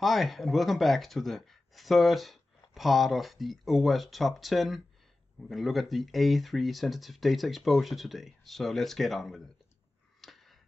Hi, and welcome back to the third part of the OWASP Top 10. We're going to look at the A3 sensitive data exposure today. So let's get on with it.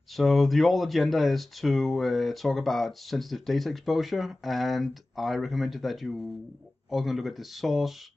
So the all agenda is to uh, talk about sensitive data exposure, and I recommended that you all going to look at the source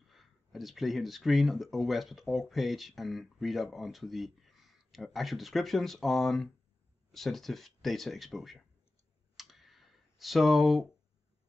I display here on the screen on the owasp.org page and read up onto the uh, actual descriptions on sensitive data exposure. So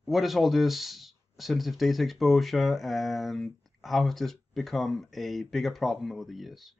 what is all this sensitive data exposure and how has this become a bigger problem over the years?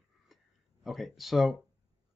Okay, so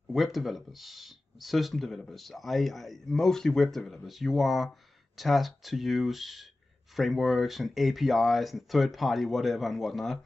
web developers, system developers, I, I mostly web developers, you are tasked to use frameworks and APIs and third-party whatever and whatnot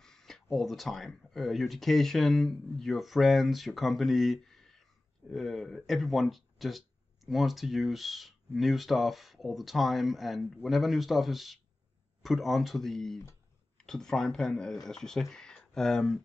all the time. Uh, your education, your friends, your company, uh, everyone just wants to use new stuff all the time, and whenever new stuff is put onto the to the frying pan, uh, as you say, um,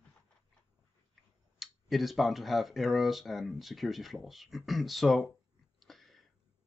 it is bound to have errors and security flaws. so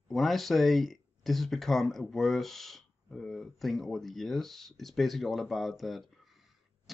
when I say this has become a worse uh, thing over the years, it's basically all about that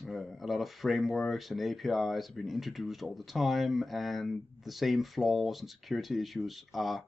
uh, a lot of frameworks and APIs have been introduced all the time, and the same flaws and security issues are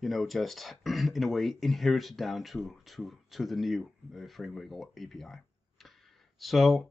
you know, just in a way inherited down to to to the new uh, framework or API. So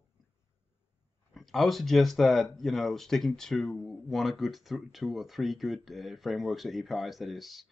I would suggest that you know sticking to one or good two or three good uh, frameworks or APIs that is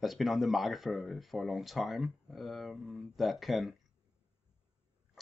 that's been on the market for for a long time um, that can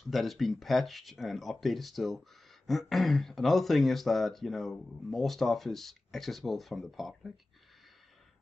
that is being patched and updated still. Another thing is that you know more stuff is accessible from the public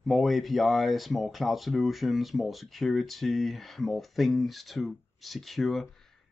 more APIs, more cloud solutions, more security, more things to secure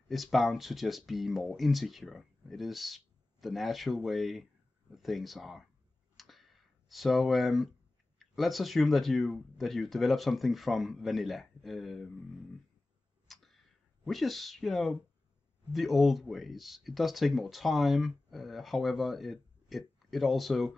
is bound to just be more insecure. It is the natural way things are. So um, let's assume that you that you develop something from vanilla, um, which is you know the old ways. It does take more time. Uh, however, it it it also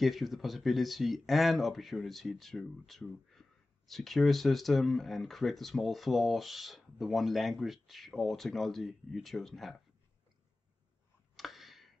give you the possibility and opportunity to to secure a system and correct the small flaws the one language or technology you chosen have.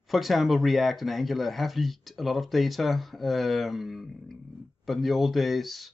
For example, React and Angular have leaked a lot of data, um, but in the old days,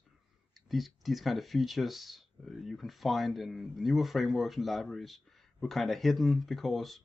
these these kind of features uh, you can find in the newer frameworks and libraries were kind of hidden because,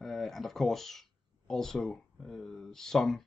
uh, and of course, also uh, some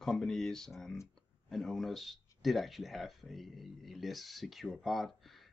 companies and, and owners did actually have a, a, less secure part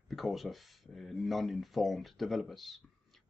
because of uh, non-informed developers.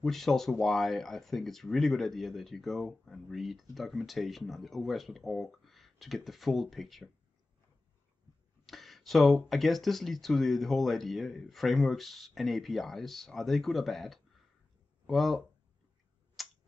Which is also why I think it's a really good idea that you go and read the documentation on the owasp.org to get the full picture. So I guess this leads to the, the whole idea, frameworks and APIs, are they good or bad? Well,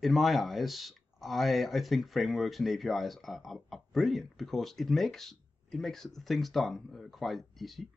in my eyes, I I think frameworks and APIs are, are, are brilliant because it makes it makes things done uh, quite easy,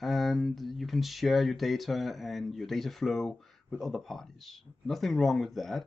and you can share your data and your data flow with other parties. Nothing wrong with that.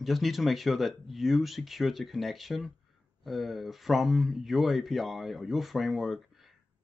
You just need to make sure that you secure the connection uh, from your API or your framework,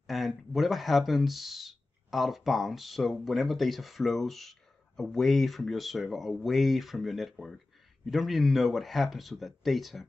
and whatever happens out of bounds. So whenever data flows away from your server, away from your network, you don't really know what happens to that data.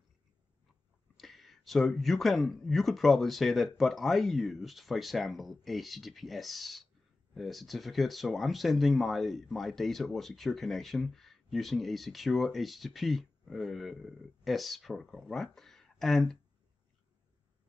So you can you could probably say that, but I used, for example, HTTPS uh, certificate. So I'm sending my my data or secure connection using a secure HTTP uh, S protocol, right? And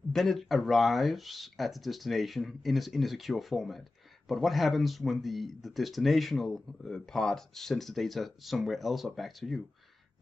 then it arrives at the destination in a, in a secure format. But what happens when the, the destinational uh, part sends the data somewhere else or back to you?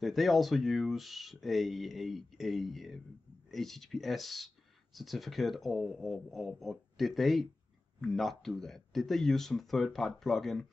Did they also use a a, a HTTPS certificate, or, or, or, or did they not do that? Did they use some third-party plugin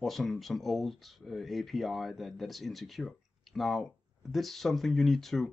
or some some old uh, API that, that is insecure? Now, this is something you need to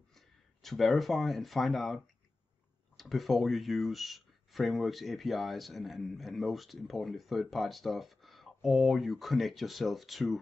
to verify and find out before you use frameworks, APIs, and, and, and most importantly, third-party stuff, or you connect yourself to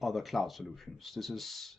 other cloud solutions. This is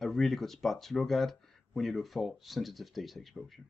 a really good spot to look at when you look for sensitive data exposure.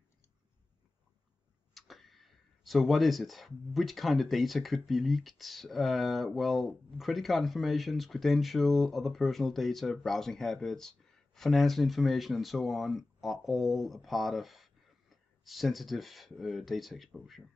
So what is it? Which kind of data could be leaked? Uh, well, credit card information, credential, other personal data, browsing habits, financial information, and so on are all a part of sensitive uh, data exposure.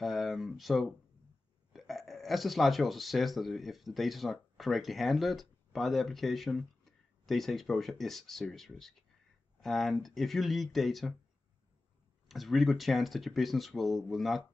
Um, so as the slideshow also says that if the data is not correctly handled by the application, data exposure is serious risk. And if you leak data, there's a really good chance that your business will will not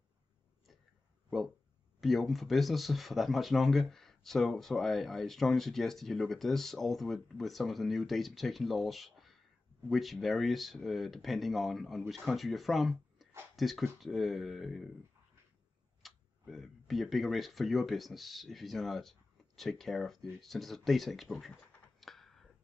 well be open for business for that much longer. So so I, I strongly suggest that you look at this, also with, with some of the new data protection laws, which varies uh, depending on, on which country you're from. This could uh, be a bigger risk for your business if you do not take care of the sensitive data exposure.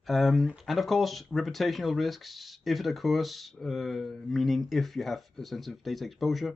Um, and of course, reputational risks, if it occurs, uh, meaning if you have a sensitive data exposure,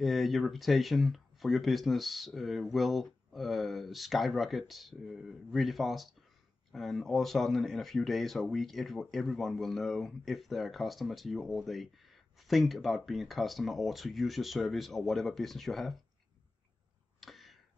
uh, your reputation for your business uh, will uh, skyrocket uh, really fast. And all of a sudden, in a few days or a week, everyone will know if they're a customer to you or they think about being a customer or to use your service or whatever business you have.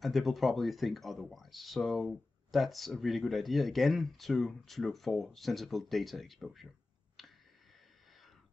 And they will probably think otherwise. So that's a really good idea again to, to look for sensible data exposure.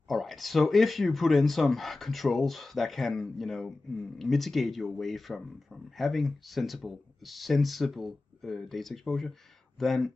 All right, so if you put in some controls that can, you know, mm, mitigate your way from from having sensible sensible uh, data exposure, then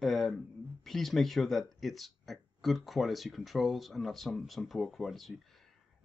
um, please make sure that it's a good quality controls and not some some poor quality.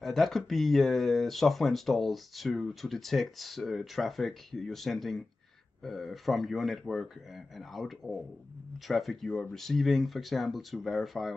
Uh, that could be uh, software installed to to detect uh, traffic you're sending uh, from your network uh, and out, or traffic you are receiving, for example, to verify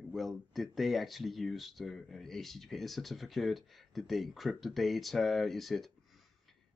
well, did they actually use the uh, HTTPS certificate? Did they encrypt the data? Is it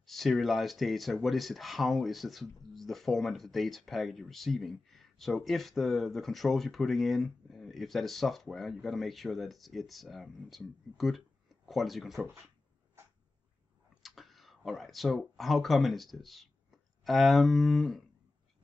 serialized data? What is it? How is it the format of the data packet you're receiving? So if the, the controls you're putting in, uh, if that is software, you've got to make sure that it's, it's um, some good quality controls. All right, so how common is this? Um,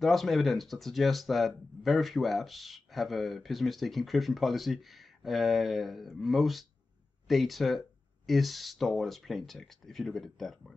there are some evidence that suggests that very few apps have a pessimistic encryption policy. Uh, most data is stored as plain text, if you look at it that way.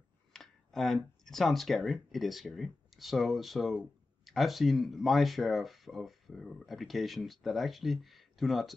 And it sounds scary. It is scary. So, so I've seen my share of, of uh, applications that actually do not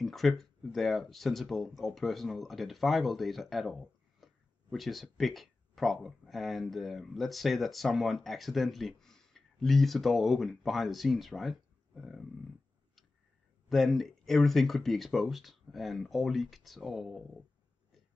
encrypt their sensible or personal identifiable data at all, which is a big problem. And um, let's say that someone accidentally leaves the door open behind the scenes, right? Um, then everything could be exposed and all leaked or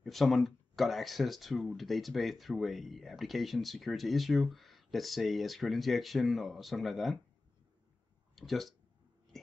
if someone got access to the database through a application security issue let's say SQL injection or something like that just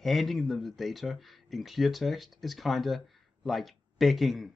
handing them the data in clear text is kind of like begging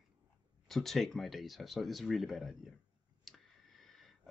to take my data so it's a really bad idea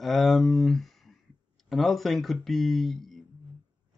um, another thing could be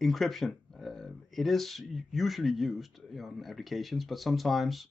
encryption uh, it is usually used on applications, but sometimes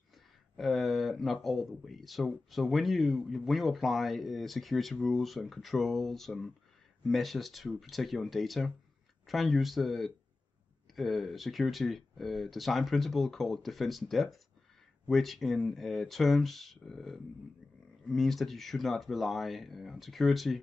uh, not all the way. So so when you when you apply uh, security rules and controls and measures to protect your own data, try and use the uh, security uh, design principle called defense in depth, which in uh, terms um, means that you should not rely on security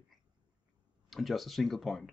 on just a single point.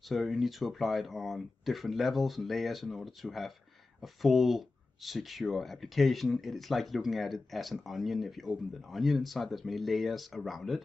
So you need to apply it on different levels and layers in order to have a full secure application. It's like looking at it as an onion. If you open an onion inside, there's many layers around it.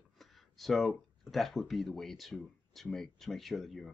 So that would be the way to to make to make sure that your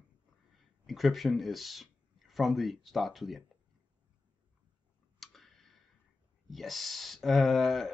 encryption is from the start to the end. Yes. Uh,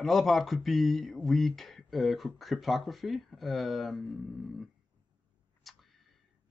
another part could be weak uh, cryptography. Um,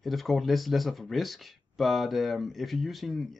it of course less less of a risk, but um, if you're using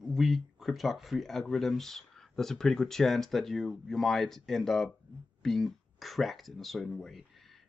weak cryptography algorithms, there's a pretty good chance that you you might end up being cracked in a certain way,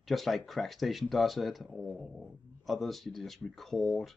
just like CrackStation does it, or others. You just record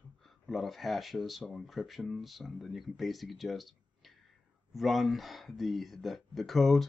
a lot of hashes or encryptions, and then you can basically just run the the, the code,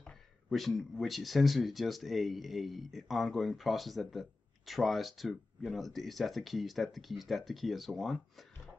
which in, which essentially is just a, a ongoing process that that tries to, you know, is that the key, is that the key, is that the key, and so on.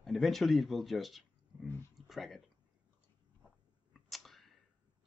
And eventually it will just mm, crack it.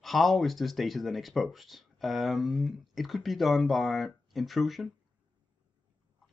How is this data then exposed? Um, it could be done by intrusion.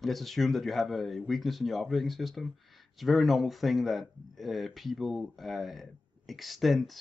Let's assume that you have a weakness in your operating system. It's a very normal thing that uh, people uh, extend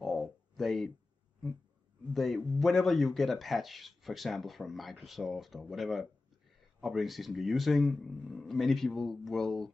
or they they whenever you get a patch, for example, from Microsoft or whatever operating system you're using, many people will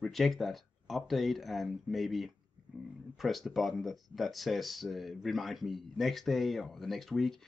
reject that update and maybe mm, press the button that that says uh, remind me next day or the next week.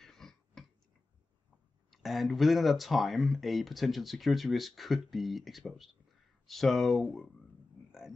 And within that time, a potential security risk could be exposed. So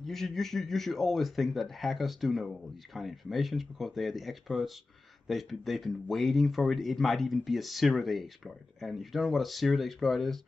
you should you should you should always think that hackers do know all these kind of informations because they are the experts. They've been, they've been waiting for it. It might even be a zero day exploit. And if you don't know what a zero day exploit is,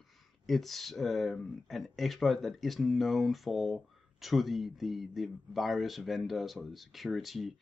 it's um, an exploit that isn't known for to the, the, the virus vendors or the security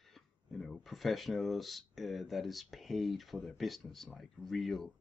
you know professionals uh, that is paid for their business like real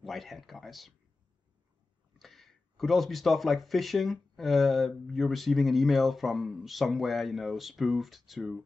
white hat guys could also be stuff like phishing. Uh, you're receiving an email from somewhere, you know, spoofed to,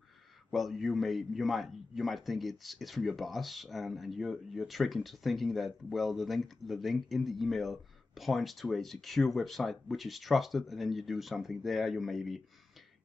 well, you may, you might, you might think it's it's from your boss, and and you're you're tricked into thinking that well, the link the link in the email points to a secure website which is trusted, and then you do something there. You maybe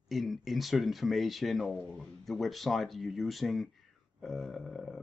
in insert information or the website you're using uh,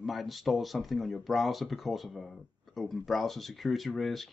might install something on your browser because of a open browser security risk.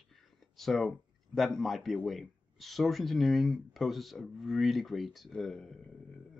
So that might be a way. Social engineering poses a really great uh,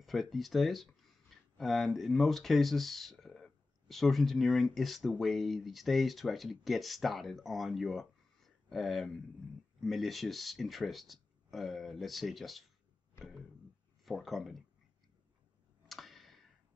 threat these days, and in most cases, uh, social engineering is the way these days to actually get started on your um, malicious interest. Uh, let's say just uh, for a company.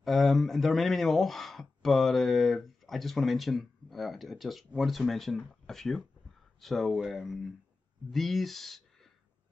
Um, and there are many, many more, but uh, I just want to mention. Uh, I just wanted to mention a few. So. Um, these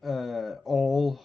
uh, all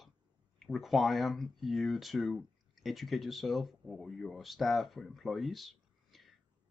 require you to educate yourself or your staff or employees,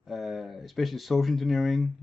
uh, especially social engineering.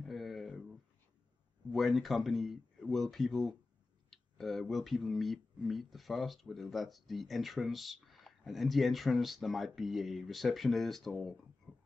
Where in the company will people uh, will people meet meet the first? Whether that's the entrance, and in the entrance there might be a receptionist or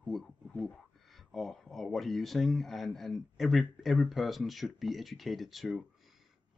who who or, or what are you're using, and and every every person should be educated to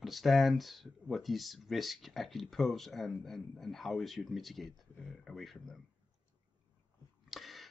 understand what these risks actually pose and, and, and how you should mitigate uh, away from them.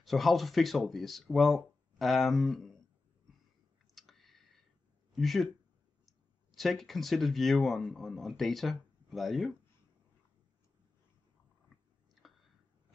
So how to fix all this? Well, um, you should take a considered view on, on, on data value.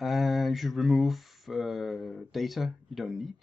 And you should remove uh, data you don't need.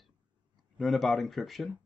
Learn about encryption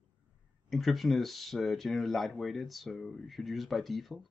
encryption is uh, generally lightweighted, so you should use it by default.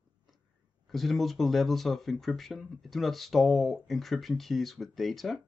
Consider multiple levels of encryption. Do not store encryption keys with data.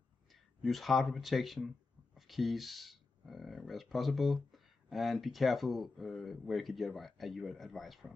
Use hardware protection of keys uh, where as possible, and be careful uh, where you get your, uh, your advice from.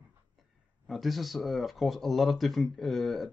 Now, this is, uh, of course, a lot of different uh,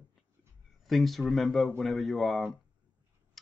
things to remember whenever you are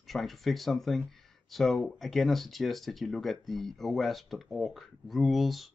trying to fix something. So again, I suggest that you look at the OWASP.org rules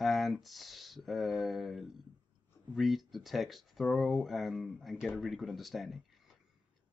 and uh, read the text thorough and, and get a really good understanding.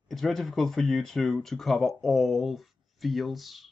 It's very difficult for you to, to cover all fields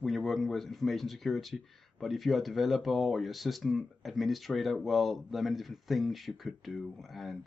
when you're working with information security. But if you're a developer or you're a system administrator, well, there are many different things you could do. And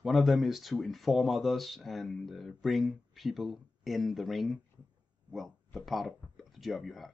one of them is to inform others and uh, bring people in the ring. Well, the part of the job you have.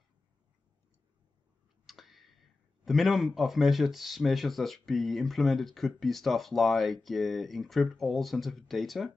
The minimum of measures measures that should be implemented could be stuff like uh, encrypt all sensitive data,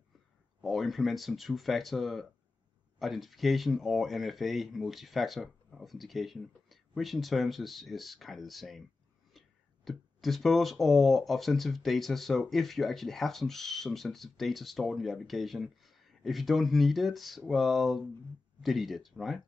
or implement some two-factor identification or MFA, multi-factor authentication, which in terms is, is kind of the same. dispose or of sensitive data. So if you actually have some some sensitive data stored in your application, if you don't need it, well, delete it, right?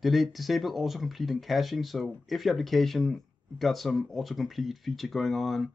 Delete, disable autocomplete and caching. So if your application got some autocomplete feature going on,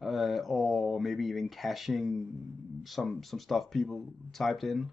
uh, or maybe even caching some some stuff people typed in,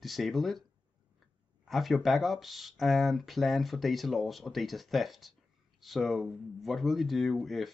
disable it. Have your backups and plan for data loss or data theft. So what will you do if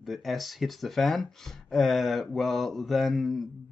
the S hits the fan? Uh, well, then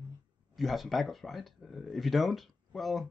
you have some backups, right? Uh, if you don't, well,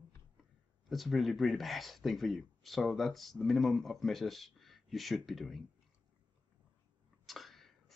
that's a really really bad thing for you. So that's the minimum of measures you should be doing.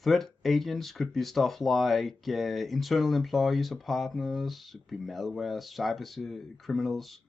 Threat agents could be stuff like uh, internal employees or partners. It could be malware, cyber criminals.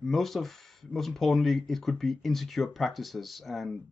Most of most importantly, it could be insecure practices, and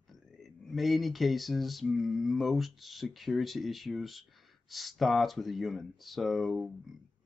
in many cases, most security issues starts with a human. So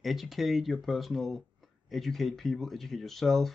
educate your personal, educate people, educate yourself.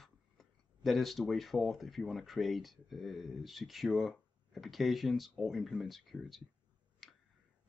That is the way forth if you want to create uh, secure applications or implement security.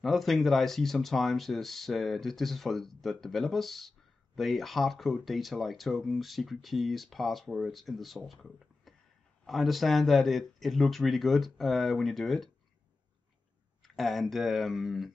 Another thing that I see sometimes is uh, this, this, is for the, the, developers. They hard code data like tokens, secret keys, passwords in the source code. I understand that it, it looks really good uh, when you do it, and um,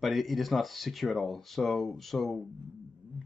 but it, it is not secure at all. So so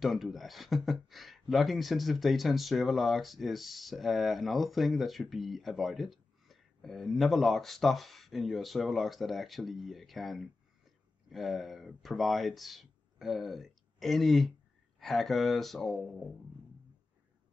don't do that. Logging sensitive data in server logs is uh, another thing that should be avoided. Uh, never log stuff in your server logs that actually uh, can uh, provide uh, any hackers or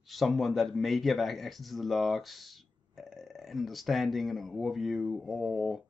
someone that maybe have access to the logs, uh, understanding and an overview, or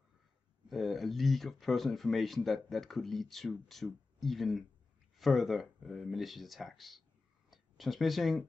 uh, a leak of personal information that, that could lead to, to even further uh, malicious attacks. Transmitting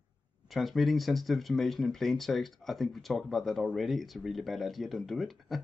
transmitting sensitive information in plain text, I think we talked about that already. It's a really bad idea. Don't do it.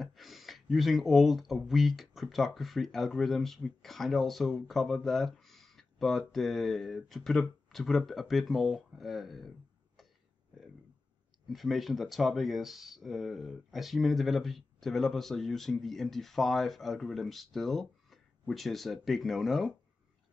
Using old or weak cryptography algorithms, we kind of also covered that. But uh, to put up to put up a bit more uh, information on that topic is uh, I see many developers developers are using the MD5 algorithm still, which is a big no-no.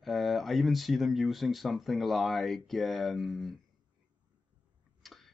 Uh, I even see them using something like um,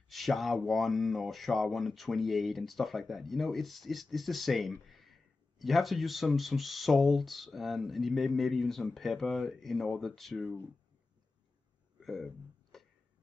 SHA-1 or SHA-128 and stuff like that. You know, it's it's it's the same. You have to use some some salt and, and maybe maybe even some pepper in order to uh,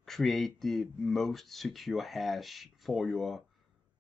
create the most secure hash for your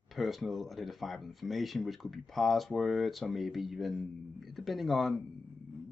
personal identifiable information, which could be passwords or maybe even depending on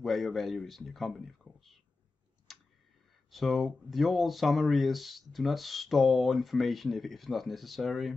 where your value is in your company, of course. So the old summary is do not store information if, if it's not necessary,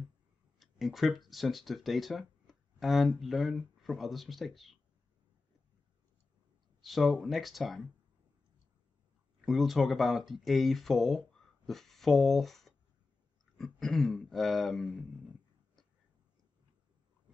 encrypt sensitive data, and learn from others' mistakes. So next time we will talk about the A4 the fourth um,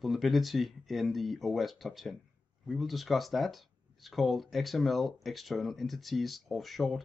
vulnerability in the OWASP top 10. We will discuss that. It's called XML External Entities or short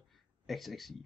XXE.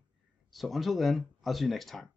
So until then, I'll see you next time.